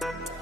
แ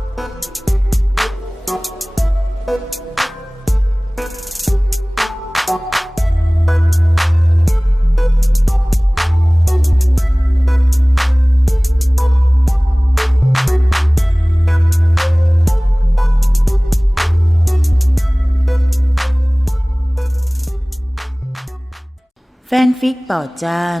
ฟิกเป่าจาน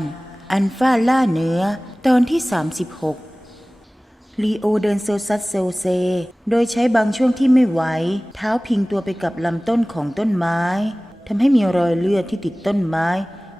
อันฟ้าล่าเนื้อ ตอนที่ 36 ลีโอเดินเซลซัดเซลเซ โดยใช้บางช่วงที่ไม่ไหว เท้าพิงตัวไปกับลำต้นของต้นไม้ทำให้มีรอยเลือดที่ติดต้นไม้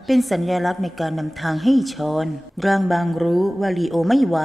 เป็นสัญญลักษณ์ในการนำทางให้ชอนร่างบางรู้ว่าลีโอไม่ไหว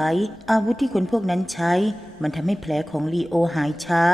อาวุธที่คนพวกนั้นใช้ มันทำให้แผลของลีโอหายช้า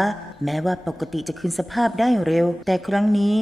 แม้ว่าปกติจะคืนสภาพได้เร็ว แต่ครั้งนี้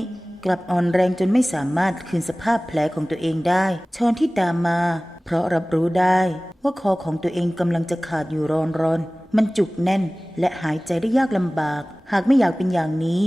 กลับอ่อนแรงจนไม่สามารถคืนสภาพแผลของตัวเองได้ ชอนที่ตามมา เพราะรับรู้ได้ว่าคอของตัวเองกำลังจะขาดอยู่รอนรอนมันจุกแน่นและหายใจได้ยากลำบาก หากไม่อยากเป็นอย่างนี้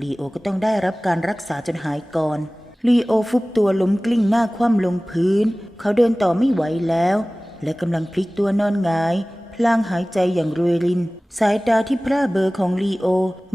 ลีโอก็ต้องได้รับการรักษาจนหายก่อนลีโอฟุบตัวล้มกลิ้งหน้าคว่ำลงพื้น เขาเดินต่อไม่ไหวแล้ว และกำลังพลิกตัวนอนงาย พลางหายใจอย่างรวยริน สายตาที่พร่าเบอร์ของลีโอ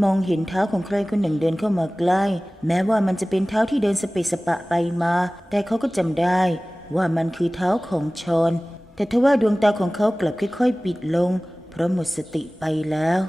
มองเห็นเท้าของใครคนหนึ่งเดินเข้ามาใกล้ แม้ว่ามันจะเป็นเท้าที่เดินสเปสปะไปมา แต่เขาก็จำได้ ว่ามันคือเท้าของชอน แต่ทว่าดวงตาของเขากลับค่อยๆ ปิดลง เพราะหมดสติไปแล้ว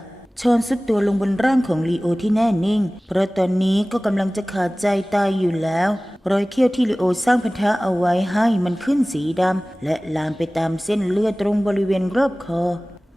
ชอนสุดตัวลงบนร่างของลีโอที่แน่นิ่ง เพราะตอนนี้ก็กำลังจะขาดใจตายอยู่แล้ว รอยเขี้ยวที่ลีโอสร้างพันธะเอาไว้ให้มันขึ้นสีดำ และลามไปตามเส้นเลือดตรงบริเวณรอบคอ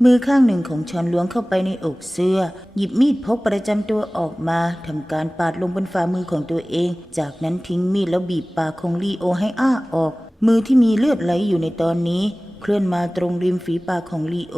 มือข้างหนึ่งของชอนล้วงเข้าไปในอกเสื้อ หยิบมีดพกประจำตัวออกมาทำการปาดลงบนฝ่ามือของตัวเอง จากนั้นทิ้งมีดแล้วบีบปากของลีโอให้อ้าออก มือที่มีเลือดไหลอยู่ในตอนนี้ เคลื่อนมาตรงริมฝีปากของลีโอ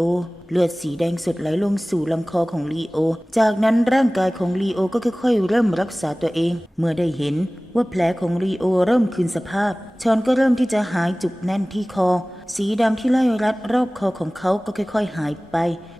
เลือดสีแดงสดไหลลงสู่ลำคอของลีโอ จากนั้นร่างกายของลีโอก็ค่อยๆ เริ่มรักษาตัวเอง เมื่อได้เห็นว่าแผลของลีโอเริ่มคืนสภาพ ชอนก็เริ่มที่จะหายจุกแน่นที่คอ สีดำที่ไล่รัดรอบคอของเขาก็ค่อยๆ หายไป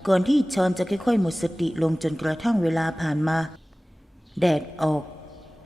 ก่อนที่ชอนจะค่อยๆ หมดสติลงจนกระทั่งเวลาผ่านมา แดดออก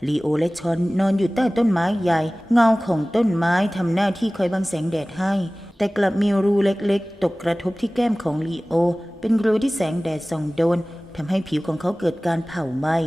ลีโอและชอนนอนอยู่ใต้ต้นไม้ใหญ่ เงาของต้นไม้ทำหน้าที่คอยบังแสงแดดให้ แต่กลับมีรูเล็กๆ ตกกระทบที่แก้มของลีโอ เป็นรูที่แสงแดดส่องโดนทำให้ผิวของเขาเกิดการเผาไหม้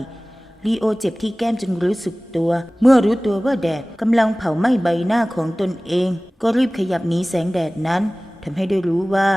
ลีโอเจ็บที่แก้มจนรู้สึกตัว เมื่อรู้ตัวว่าแดดกำลังเผาไหม้ใบหน้าของตนเอง ก็รีบขยับหนีแสงแดดนั้นทำให้ได้รู้ว่า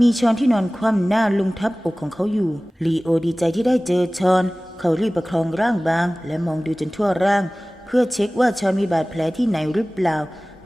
มีชอนที่นอนคว่ำหน้าลงทับอกของเขาอยู่ลีโอดีใจที่ได้เจอชอน เขารีบประคองร่างบาง และมองดูจนทั่วร่าง เพื่อเช็คว่าชอนมีบาดแผลที่ไหนหรือเปล่า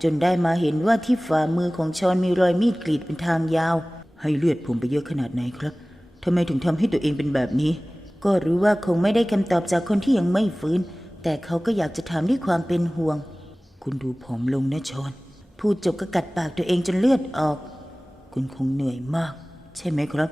จนได้มาเห็นว่าที่ฝ่ามือของชอนมีรอยมีดกรีดเป็นทางยาว ให้เลือดผมไปเยอะขนาดไหนครับทำไมถึงทำให้ตัวเองเป็นแบบนี้ ก็รู้ว่าคงไม่ได้คำตอบจากคนที่ยังไม่ฟื้น แต่เขาก็อยากจะถามด้วยความเป็นห่วง คุณดูผอมลงนะชอนพูดจบก็กัดปากตัวเองจนเลือดออก คุณคงเหนื่อยมาก ใช่ไหมครับ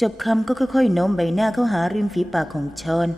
จบคำก็ค่อยๆโน้มใบหน้าเข้าหาริมฝีปากของชอน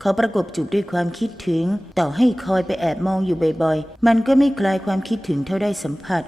เขาประกบจูบด้วยความคิดถึง ต่อให้คอยไปแอบมองอยู่บ่อยๆ มันก็ไม่คลายความคิดถึงเท่าได้สัมผัส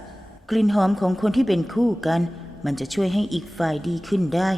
กลิ่นหอมของคนที่เป็นคู่กัน มันจะช่วยให้อีกฝ่ายดีขึ้นได้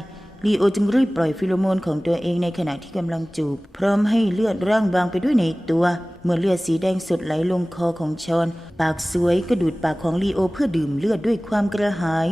ลีโอจึงรีบปล่อยฟิโลโมนของตัวเองในขณะที่กำลังจูบ พร้อมให้เลือดร่างบางไปด้วยในตัว เมื่อเลือดสีแดงสดไหลลงคอของชอน ปากสวยก็ดูดปากของลีโอเพื่อดื่มเลือดด้วยความกระหาย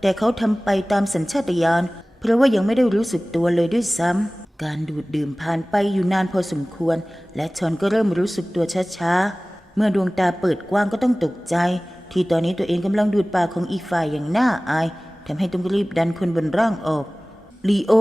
แต่เขาทำไปตามสัญชาตญาณเพราะว่ายังไม่ได้รู้สึกตัวเลยด้วยซ้ำ การดูดดื่มผ่านไปอยู่นานพอสมควร และชอนก็เริ่มรู้สึกตัวช้าๆ เมื่อดวงตาเปิดกว้างก็ต้องตกใจ ที่ตอนนี้ตัวเองกำลังดูดปากของอีกฝ่ายอย่างน่าอายทำให้ต้องรีบดันคนบนร่างออกลีโอ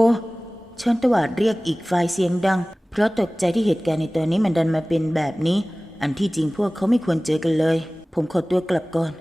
ชอนตวาดเรียกอีกฝ่ายเสียงดัง เพราะตกใจที่เหตุการณ์ในตอนนี้มันดันมาเป็นแบบนี้ อันที่จริงพวกเขาไม่ควรเจอกันเลย ผมขอตัวกลับก่อน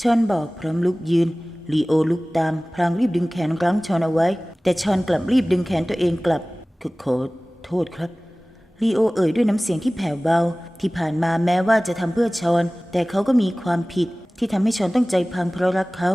ชอนบอกพร้อมลุกยืนลีโอลุกตาม พลางรีบดึงแขนรั้งชอนเอาไว้ แต่ชอนกลับรีบดึงแขนตัวเองกลับ ขอขอโทษครับลีโอเอ่ยด้วยน้ำเสียงที่แผ่วเบา ที่ผ่านมาแม้ว่าจะทำเพื่อชอน แต่เขาก็มีความผิดที่ทำให้ชอนต้องใจพังเพราะรักเขา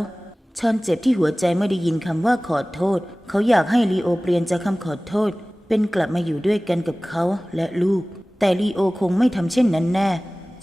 ชอนเจ็บที่หัวใจเมื่อได้ยินคำว่าขอโทษ เขาอยากให้ลีโอเปลี่ยนจากคำขอโทษ เป็นกลับมาอยู่ด้วยกันกับเขาและลูก แต่ลีโอคงไม่ทำเช่นนั้นแน่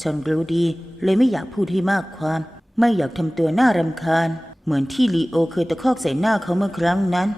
ชอนรู้ดี เลยไม่อยากพูดให้มากความ ไม่อยากทำตัวน่ารำคาญ เหมือนที่ลีโอเคยตะคอกใส่หน้าเขาเมื่อครั้งนั้น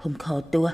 ผมขอตัว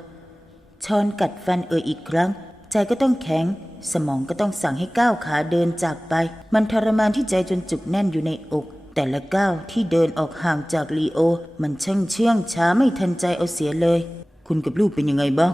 ชอนกัดฟันเอ่ยอีกครั้ง ใจก็ต้องแข็ง สมองก็ต้องสั่งให้ก้าวขาเดินจากไป มันทรมานที่ใจจนจุกแน่นอยู่ในอก แต่ละก้าวที่เดินออกห่างจากลีโอ มันช่างเชื่องช้าไม่ทันใจเอาเสียเลย คุณกับลูกเป็นยังไงบ้าง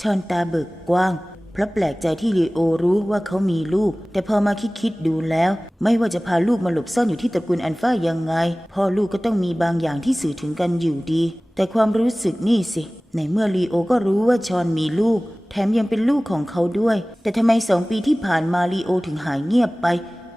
ชอนตาเบิกกว้างเพราะแปลกใจที่ลีโอรู้ว่าเขามีลูก แต่พอมาคิดคิดดูแล้ว ไม่ว่าจะพาลูกมาหลบซ่อนอยู่ที่ตระกูลอันฟ้ายังไง พ่อลูกก็ต้องมีบางอย่างที่สื่อถึงกันอยู่ดี แต่ความรู้สึกนี่สิ ในเมื่อลีโอก็รู้ว่าชอนมีลูก แถมยังเป็นลูกของเขาด้วย แต่ทำไมสองปีที่ผ่านมาลีโอถึงหายเงียบไป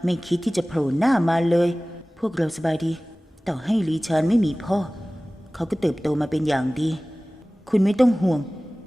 ไม่คิดที่จะโผล่หน้ามาเลย พวกเราสบายดี ต่อให้ลีชานไม่มีพ่อ เขาก็เติบโตมาเป็นอย่างดี คุณไม่ต้องห่วง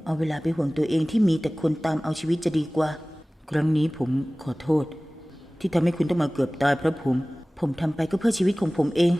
เอาเวลาไปห่วงตัวเองที่มีแต่คนตามเอาชีวิตจะดีกว่า ครั้งนี้ผมขอโทษ ที่ทำให้คุณต้องมาเกือบตายเพราะผม ผมทำไปก็เพื่อชีวิตของผมเอง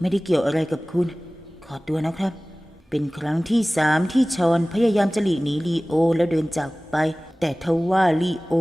ไม่ได้เกี่ยวอะไรกับคุณ ขอตัวนะครับ เป็นครั้งที่สามที่ชอนพยายามจะหลีกหนีลีโอแล้วเดินจากไป แต่ทว่าลีโอ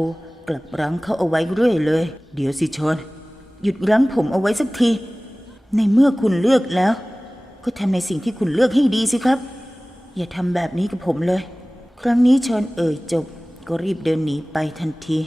กลับรั้งเขาเอาไว้เรื่อยเลย เดี๋ยวสิชอนหยุดรั้งผมเอาไว้สักที ในเมื่อคุณเลือกแล้ว ก็ทำในสิ่งที่คุณเลือกให้ดีสิครับ อย่าทำแบบนี้กับผมเลย ครั้งนี้ชอนเอ่ยจบ ก็รีบเดินหนีไปทันที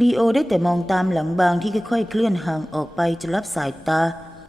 ลีโอได้แต่มองตามหลังบางที่ค่อยๆ เคลื่อนห่างออกไปจะรับสายตา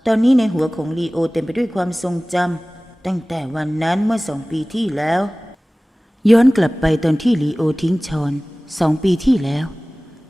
ตอนนี้ในหัวของลีโอเต็มไปด้วยความทรงจำ ตั้งแต่วันนั้นเมื่อสองปีที่แล้ว ย้อนกลับไปตอนที่ลีโอทิ้งชอนสองปีที่แล้ว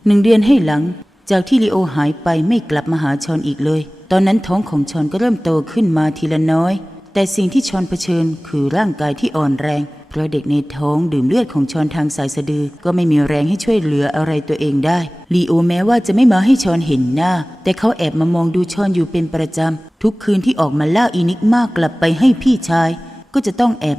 หนึ่งเดือนให้หลังจากที่ลีโอหายไปไม่กลับมาหาชอนอีกเลย ตอนนั้นท้องของชอนก็เริ่มโตขึ้นมาทีละน้อย แต่สิ่งที่ชอนเผชิญคือร่างกายที่อ่อนแรง เพราะเด็กในท้องดื่มเลือดของชอนทางสายสะดือ ก็ไม่มีแรงให้ช่วยเหลืออะไรตัวเองได้ลีโอแม้ว่าจะไม่มาให้ชอนเห็นหน้า แต่เขาแอบมามองดูชอนอยู่เป็นประจำ ทุกคืนที่ออกมาล่าอีนิกมากกลับไปให้พี่ชาย ก็จะต้องแอบ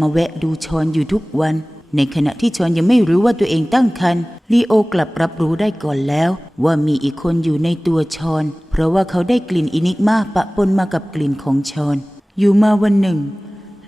มาแวะดูชอนอยู่ทุกวัน ในขณะที่ชอนยังไม่รู้ว่าตัวเองตั้งครรภ์ลีโอกลับรับรู้ได้ก่อนแล้ว ว่ามีอีกคนอยู่ในตัวชอน เพราะว่าเขาได้กลิ่นอินิกมาปะปนมากับกลิ่นของชอน อยู่มาวันหนึ่ง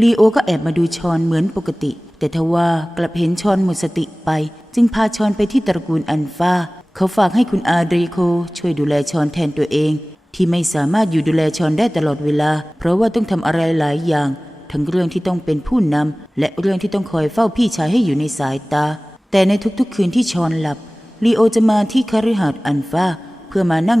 ลีโอก็แอบมาดูชอนเหมือนปกติ แต่ทว่ากลับเห็นชอนหมดสติไป จึงพาชอนไปที่ตระกูลอันฟาเขาฝากให้คุณอาเดรโคช่วยดูแลชอนแทนตัวเอง ที่ไม่สามารถอยู่ดูแลชอนได้ตลอดเวลา เพราะว่าต้องทำอะไรหลายอย่าง ทั้งเรื่องที่ต้องเป็นผู้นำและเรื่องที่ต้องคอยเฝ้าพี่ชายให้อยู่ในสายตา แต่ในทุกๆคืนที่ชอนหลับลีโอจะมาที่คฤหาสน์อันฟาเพื่อมานั่ง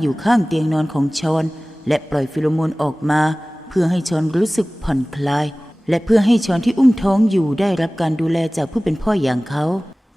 อยู่ข้างเตียงนอนของชอน และปล่อยฟิโลโมนออกมา เพื่อให้ชอนรู้สึกผ่อนคลาย และเพื่อให้ชอนที่อุ้มท้องอยู่ได้รับการดูแลจากผู้เป็นพ่ออย่างเขา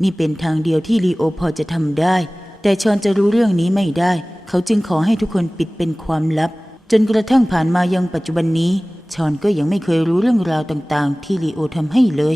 นี่เป็นทางเดียวที่ลีโอพอจะทำได้ แต่ชอนจะรู้เรื่องนี้ไม่ได้ เขาจึงขอให้ทุกคนปิดเป็นความลับ จนกระทั่งผ่านมายังปัจจุบันนี้ ชอนก็ยังไม่เคยรู้เรื่องราวต่าง ๆ ที่ลีโอทำให้เลย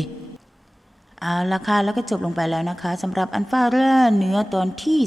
เอาละค่ะแล้วก็จบลงไปแล้วนะคะสำหรับอันฟ้าเรือเนื้อตอนที่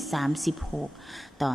36 ต่อ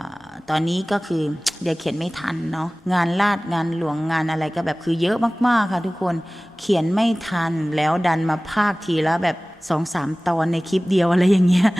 ตอนนี้ก็คือเดี๋ยวเขียนไม่ทันเนาะงานลาดงานหลวงงานอะไรก็แบบคือเยอะมากๆค่ะทุกคนเขียนไม่ทันแล้วดันมาภาคทีละแบบสองสามตอนในคลิปเดียวอะไรอย่างเงี้ย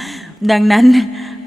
ดังนั้น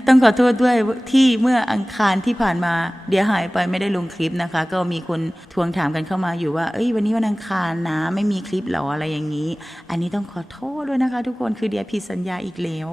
ต้องขอโทษด้วยที่เมื่ออังคารที่ผ่านมา เดี๋ยวหายไปไม่ได้ลงคลิปนะคะ ก็มีคนทวงถามกันเข้ามาอยู่ว่า เอ้ยวันนี้วันอังคารนะ ไม่มีคลิปหรออะไรอย่างนี้ อันนี้ต้องขอโทษด้วยนะคะ ทุกคนคือเดียผิดสัญญาอีกแล้ว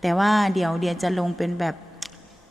แต่ว่าเดี๋ยวเดียจะลงเป็นแบบ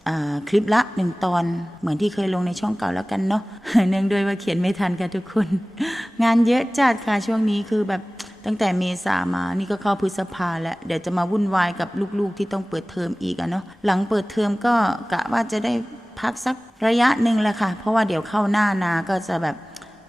อ่าคลิปละหนึ่งตอนเหมือนที่เคยลงในช่องเก่าแล้วกันเนาะเนื่องด้วยว่าเขียนไม่ทันค่ะทุกคน งานเยอะจัดค่ะช่วงนี้คือแบบ ตั้งแต่เมษามานี่ก็เข้าพฤษภาแล้วเดี๋ยวจะมาวุ่นวายกับลูกๆ ที่ต้องเปิดเทอมอีกอะเนาะหลังเปิดเทอมก็กะว่าจะได้พักสักระยะหนึ่งแหละค่ะ เพราะว่าเดี๋ยวเข้าหน้านาก็จะแบบ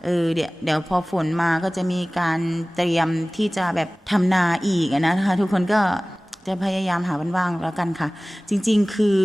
เออเดี๋ยวเดี๋ยวพอฝนมาก็จะมีการเตรียมที่จะแบบทำนาอีกอะนะคะ ทุกคนก็จะพยายามหาวันว่างแล้วกันค่ะ จริง ๆ คือ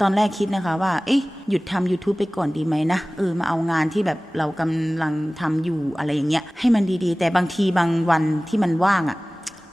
ตอนแรกคิดนะคะว่า เอ๊ะหยุดทำ YouTube ไปก่อนดีไหมนะ เออ มาเอางานที่แบบเรากำลังทำอยู่อะไรอย่างเงี้ย ให้มันดีๆ แต่บางทีบางวันที่มันว่างอะ่ะ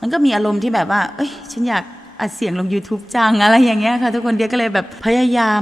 มันก็มีอารมณ์ที่แบบว่า เอ้ย ฉันอยากอัดเสียงลง YouTube จังอะไรอย่างเงี้ยค่ะ ทุกคนเดียก็เลยแบบพยายาม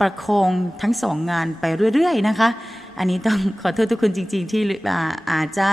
ประคองทั้งสองงานไปเรื่อยๆนะคะ อันนี้ต้องขอโทษทุกคนจริง ๆ ที่อาอาจจะ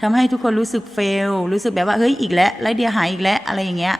ทำให้ทุกคนรู้สึกเฟลรู้สึกแบบว่าเฮ้ยอีกแล้วไรเดียหายอีกแล้วอะไรอย่างเงี้ย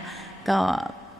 ก็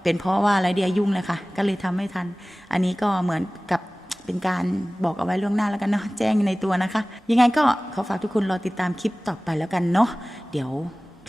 เป็นเพราะว่าไรเดียยุ่งเลยค่ะ ก็เลยทำไม่ทัน อันนี้ก็เหมือนกับเป็นการบอกเอาไว้ล่วงหน้าแล้วกันเนาะแจ้งในตัวนะคะ ยังไงก็ขอฝากทุกคนรอติดตามคลิปต่อไปแล้วกันเนาะเดี๋ยว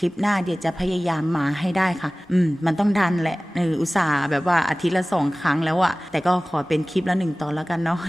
คลิปหน้าเดี๋ยวจะพยายามมาให้ได้ค่ะ อืม มันต้องดันแหละเอออุตส่าห์แบบว่าอาทิตย์ละสองครั้งแล้วอะแต่ก็ขอเป็นคลิปละหนึ่งตอนแล้วกันเนาะ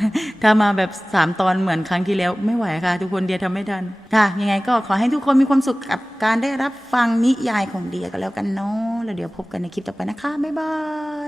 ถ้ามาแบบสามตอนเหมือนครั้งที่แล้วไม่ไหวค่ะ ทุกคนเดียทำไม่ทัน ค่ะ ยังไงก็ขอให้ทุกคนมีความสุขกับการได้รับฟังนิยายของเดียก็แล้วกันเนาะ แล้วเดี๋ยวพบกันในคลิปต่อไปนะคะ บ๊ายบา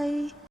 ย